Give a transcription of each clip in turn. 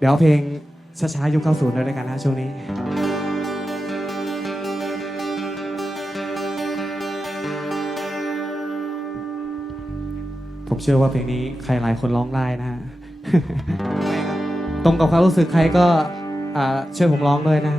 เดี๋ยวเอาเพลงช้าๆยุค90ด้วยแล้วกันนะช่วงนี้ ผมเชื่อว่าเพลงนี้ใครหลายคนร้องได้นะฮะ ตรงกับความรู้สึกใครก็อ่าช่วยผมร้องด้วยนะ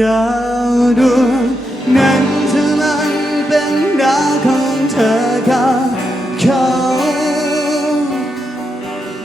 ดาวดวงนั้นเธอมันเป็นดาวของเธอกับเขา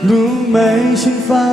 รู้ไหมฉันเฝ้า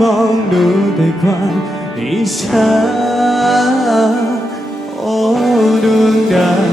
มองดูแต่ความอิจฉาโอ้ดวงดาว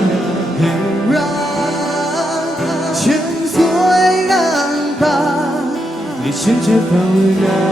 แห่งรักฉันสวยงามตาที่ฉันจะภาวนา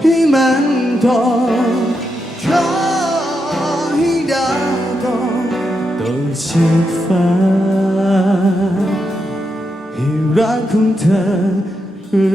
ให้มันโต ชิดฟ้า ให้รักของเธอ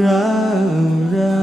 ร้าวรา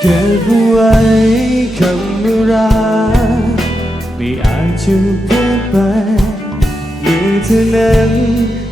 เก็บไว้คำ อาจจะพูดไปมีเธอนั้น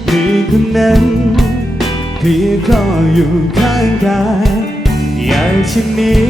มีคนนั้นเพียงข้ออยู่ข้างกายอยากฉันนี้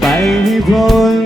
ไปให้พ้น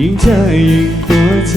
ยิ่งเธอยิ่งตัวใจ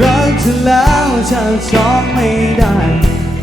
รักเธอแล้วจะชอบไม่ได้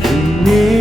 คนนี้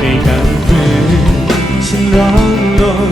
ในกลางคืนฉันร้องลง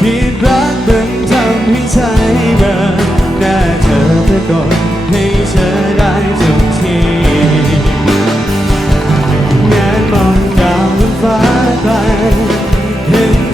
คิดรักเป็นทำให้ใจ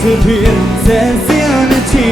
ธอเพียงแสนเสี้ยวนาที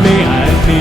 ไม่อาจมี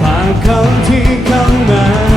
ภาพเขาที่เข้ามา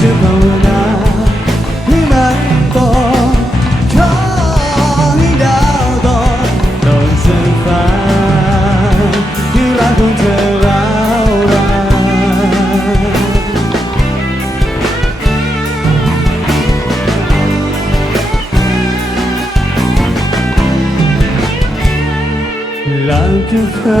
หลับเธอ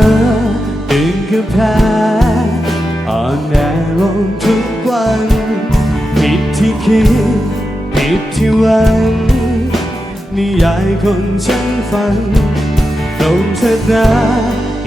ตื่นก็แพ้อ่อนแอลงทุกวันผิดที่คิดผิดที่หวังนิยายคนฉันฝันตรงเธอนา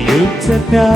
หยุดเธอนา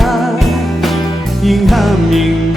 ยิ่งห้ามยิ่ง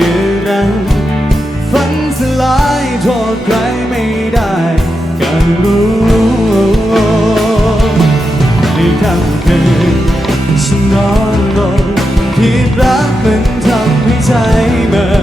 รักมันทำให้ใจเมื่อ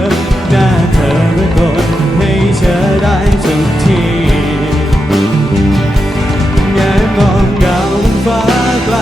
หน้าเธอปรากฏให้เธอได้ทุกทีแง่มองดาวบนฟ้าไกล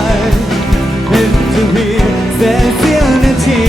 เห็นเธอเพียงเศษเสี้ยวนาที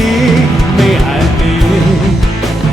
ไม่อาจมี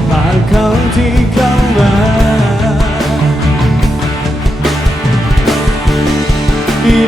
ภาพเขาที่เข้ามา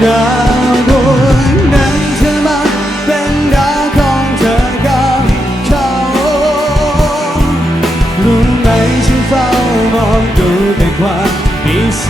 ดาว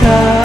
อิ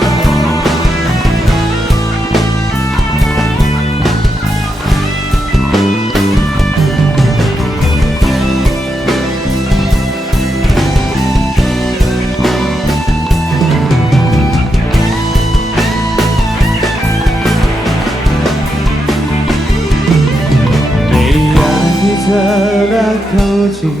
ากเขาจริง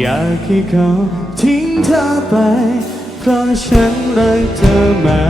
อยากให้เขาทิ้งเธอไป เพราะฉันรักเธอมา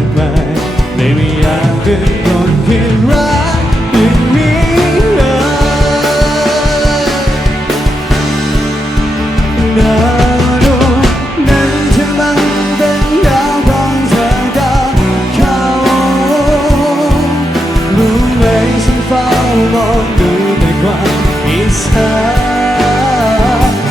กมายเลยไม่อยากเป็นคนที่รักอย่างนี้